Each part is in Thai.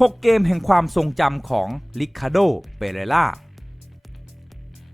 6 เกมแห่งความทรงจำของลิคาโด เปเรล่า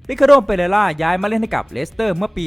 ลิคาโด เปเรล่าย้ายมาเล่นให้กับเลสเตอร์เมื่อปี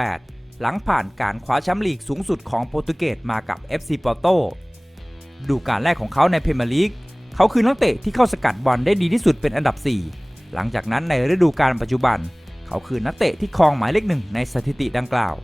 2018 หลังผ่านการคว้าแชมป์ลีกสูงสุดของโปรตุเกสมากับ FC Porto ดูการแรกของเขาในพรีเมียร์ลีก เขาคือนักเตะที่เข้าสกัดบอลได้ดีที่สุดเป็นอันดับ 4 หลังจากนั้นในฤดูกาลปัจจุบัน เขาคือนักเตะที่ครองหมายเลขหนึ่งในสถิติดังกล่าว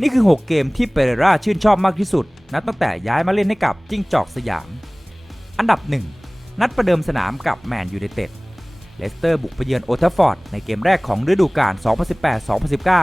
นี่คือ 6 เกมที่เปเรราชื่นชอบมากที่สุด นับตั้งแต่ย้ายมาเล่นให้กับจิ้งจอกสยาม อันดับ 1 นัดประเดิมสนามกับแมนยูไนเต็ดเลสเตอร์บุกไปเยือนโอทัฟฟอร์ดในเกมแรกของฤดูกาล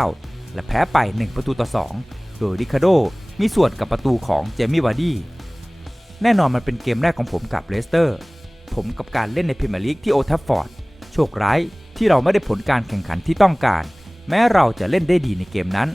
2018-2019 และแพ้ไป 1 ประตูต่อ 2 โดยริคาโดมีส่วนกับประตูของเจมี่วาร์ดี้แน่นอนมันเป็นเกมแรกของผมกับเลสเตอร์ ผมกับการเล่นในพรีเมียร์ลีกที่โอทัฟฟอร์ดโชคร้ายที่เราไม่ได้ผลการแข่งขันที่ต้องการ แม้เราจะเล่นได้ดีในเกมนั้น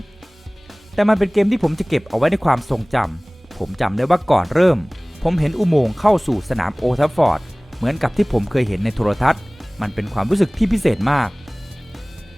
แต่มันเป็นเกมที่ผมจะเก็บเอาไว้ในความทรงจำผมจำได้ว่าก่อนเริ่ม ผมเห็นอุโมงค์เข้าสู่สนามโอทัฟฟอร์ดเหมือนกับที่ผมเคยเห็นในโทรทัศน์ มันเป็นความรู้สึกที่พิเศษมาก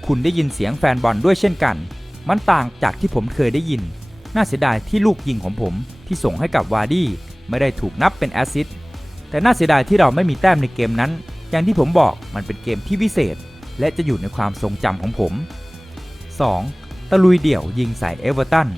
คุณได้ยินเสียงแฟนบอลด้วยเช่นกัน มันต่างจากที่ผมเคยได้ยิน น่าเสียดายที่ลูกยิงของผมที่ส่งให้กับวาร์ดี้ไม่ได้ถูกนับเป็นแอสซิสต์แต่น่าเสียดายที่เราไม่มีแต้มในเกมนั้น อย่างที่ผมบอกมันเป็นเกมที่พิเศษ และจะอยู่ในความทรงจำของผม 2. ตะลุยเดี่ยวยิงใส่เอเวอร์ตัน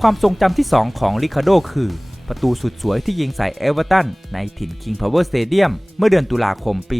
ความทรงจำที่ 2 ของลิคาโดคือ ประตูสุดสวยที่ยิงใส่เอเวอร์ตันในถิ่น King Power Stadium เมื่อเดือนตุลาคมปี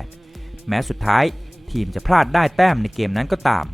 2018 แม้สุดท้ายทีมจะพลาดได้แต้มในเกมนั้นก็ตาม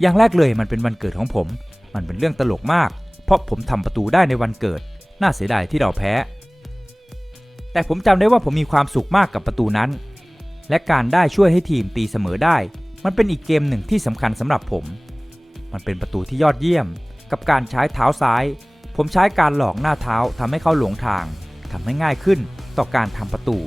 อย่างแรกเลยมันเป็นวันเกิดของผม มันเป็นเรื่องตลกมาก เพราะผมทำประตูได้ในวันเกิด น่าเสียดายที่เราแพ้ แต่ผมจำได้ว่าผมมีความสุขมากกับประตูนั้น และการได้ช่วยให้ทีมตีเสมอได้ มันเป็นอีกเกมหนึ่งที่สำคัญสำหรับผม มันเป็นประตูที่ยอดเยี่ยม กับการใช้เท้าซ้าย ผมใช้การหลอกหน้าเท้าทำให้เขาหลงทางทำให้ง่ายขึ้นต่อการทำประตู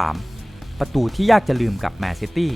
3. ประตูที่ยากจะลืมกับแมนซิตี้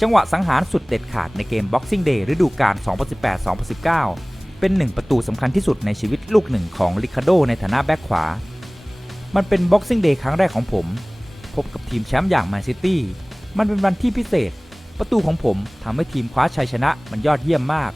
จังหวะสังหารสุดเด็ดขาดในเกม Boxing Day ฤดูกาล 2018-2019 เป็นหนึ่งประตูสำคัญที่สุดในชีวิตลูกหนึ่งของลิคาโดในฐานะแบ็คขวา มันเป็น Boxing Day ครั้งแรกของผม พบกับทีมแชมป์อย่างแมนซิตี้มันเป็นวันที่พิเศษ ประตูของผมทำให้ทีมคว้าชัยชนะมันยอดเยี่ยมมาก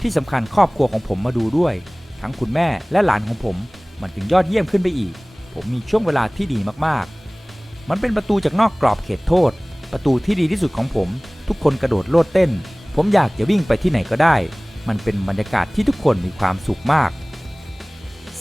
ที่สำคัญครอบครัวของผมมาดูด้วย ทั้งคุณแม่และหลานของผม มันจึงยอดเยี่ยมขึ้นไปอีก ผมมีช่วงเวลาที่ดีมากๆ มันเป็นประตูจากนอกกรอบเขตโทษ ประตูที่ดีที่สุดของผม ทุกคนกระโดดโลดเต้น ผมอยากจะวิ่งไปที่ไหนก็ได้ มันเป็นบรรยากาศที่ทุกคนมีความสุขมาก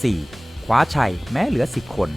4. คว้าชัยแม้เหลือ 10 คน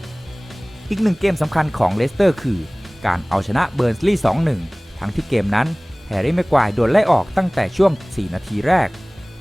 อีกหนึ่งเกมสำคัญของเลสเตอร์คือ การเอาชนะเบิร์นสลีย์2-1 ทั้งที่เกมนั้นแฮร์รี่แม็กควายโดนไล่ออกตั้งแต่ช่วง 4 นาทีแรก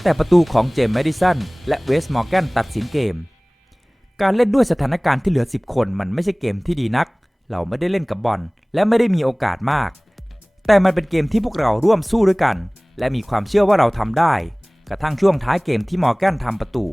แต่ประตูของเจมส์แมดิสันและเวสต์มอร์แกนตัดสินเกม การเล่นด้วยสถานการณ์ที่เหลือ 10 คนมันไม่ใช่เกมที่ดีนัก เราไม่ได้เล่นกับบอลและไม่ได้มีโอกาสมาก แต่มันเป็นเกมที่พวกเราร่วมสู้ด้วยกัน และมีความเชื่อว่าเราทำได้ กระทั่งช่วงท้ายเกมที่มอร์แกนทำประตู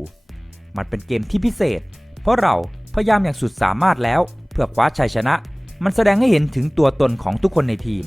มันเป็นเกมที่พิเศษ เพราะเราพยายามอย่างสุดสามารถแล้ว เพื่อคว้าชัยชนะ มันแสดงให้เห็นถึงตัวตนของทุกคนในทีม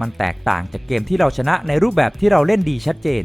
มันแตกต่างจากเกมที่เราชนะในรูปแบบที่เราเล่นดีชัดเจน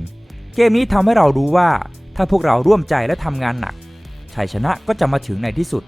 เกมนี้ทำให้เรารู้ว่า ถ้าพวกเราร่วมใจและทำงานหนักชัยชนะก็จะมาถึงในที่สุด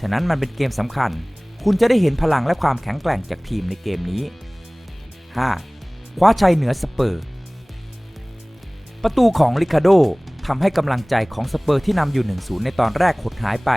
ฉะนั้นมันเป็นเกมสำคัญ คุณจะได้เห็นพลังและความแข็งแกร่งจากทีมในเกมนี้ 5. คว้าชัยเหนือสเปอร์ ประตูของลิคาโดทำให้กำลังใจของสเปอร์ที่นำอยู่ 1-0 ในตอนแรกหดหายไป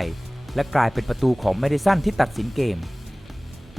และกลายเป็นประตูของเมดิสันที่ตัดสินเกม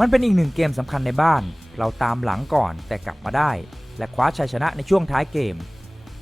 มันเป็นอีกหนึ่งเกมสำคัญในบ้าน เราตามหลังก่อนแต่กลับมาได้ และคว้าชัยชนะในช่วงท้ายเกม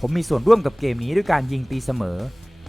ผมมีส่วนร่วมกับเกมนี้ด้วยการยิงตีเสมอ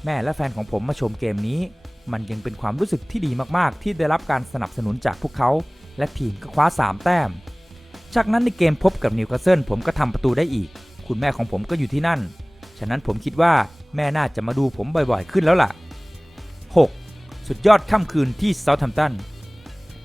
แม่และแฟนของผมมาชมเกมนี้ มันยังเป็นความรู้สึกที่ดีมากๆ ที่ได้รับการสนับสนุนจากพวกเขา และทีมก็คว้า 3 แต้ม จากนั้นในเกมพบกับนิวคาสเซิลผมก็ทำประตูได้อีก คุณแม่ของผมก็อยู่ที่นั่น ฉะนั้นผมคิดว่าแม่น่าจะมาดูผมบ่อยๆ ขึ้นแล้วล่ะ 6. สุดยอดค่ำคืนที่เซาท์แฮมป์ตัน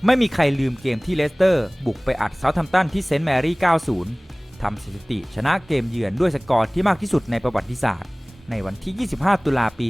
ไม่มีใครลืมเกมที่เลสเตอร์ บุกไปอัดเซาท์แฮมป์ตันที่เซนต์แมรี่ 90 ทำสถิติ ชนะเกมเยือนด้วยสกอร์ที่มากที่สุดในประวัติศาสตร์ ในวันที่ 25 ตุลาปี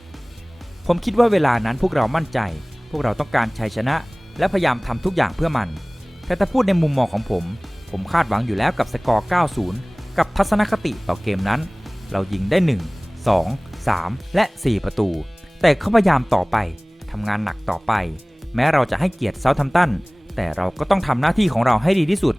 2019 ผมคิดว่าเวลานั้นพวกเรามั่นใจ พวกเราต้องการชัยชนะ และพยายามทำทุกอย่างเพื่อมัน แต่ถ้าพูดในมุมมองของผม ผมคาดหวังอยู่แล้วกับสกอร์ 90 กับทัศนคติต่อเกมนั้น เรายิงได้ 1 2 3 และ 4 ประตู แต่เขาพยายามต่อไปทำงานหนักต่อไป แม้เราจะให้เกียรติเซาท์แฮมตันแต่เราก็ต้องทำหน้าที่ของเราให้ดีที่สุด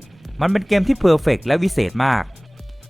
มันเป็นเกมที่เพอร์เฟกและวิเศษมาก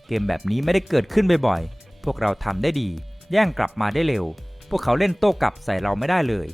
เกมแบบนี้ไม่ได้เกิดขึ้นบ่อยๆ พวกเราทำได้ดี แย่งกลับมาได้เร็ว พวกเขาเล่นโต้กลับใส่เราไม่ได้เลย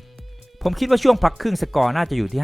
ผมคิดว่าช่วงพักครึ่งสกอร์น่าจะอยู่ที่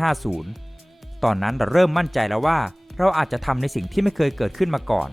5-0 ตอนนั้นเราเริ่มมั่นใจแล้วว่า เราอาจจะทำในสิ่งที่ไม่เคยเกิดขึ้นมาก่อน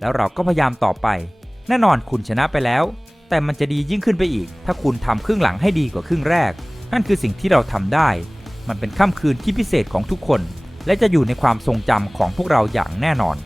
แล้วเราก็พยายามต่อไป แน่นอนคุณชนะไปแล้ว แต่มันจะดียิ่งขึ้นไปอีก ถ้าคุณทำครึ่งหลังให้ดีกว่าครึ่งแรก นั่นคือสิ่งที่เราทำได้ มันเป็นค่ำคืนที่พิเศษของทุกคน และจะอยู่ในความทรงจำของพวกเราอย่างแน่นอน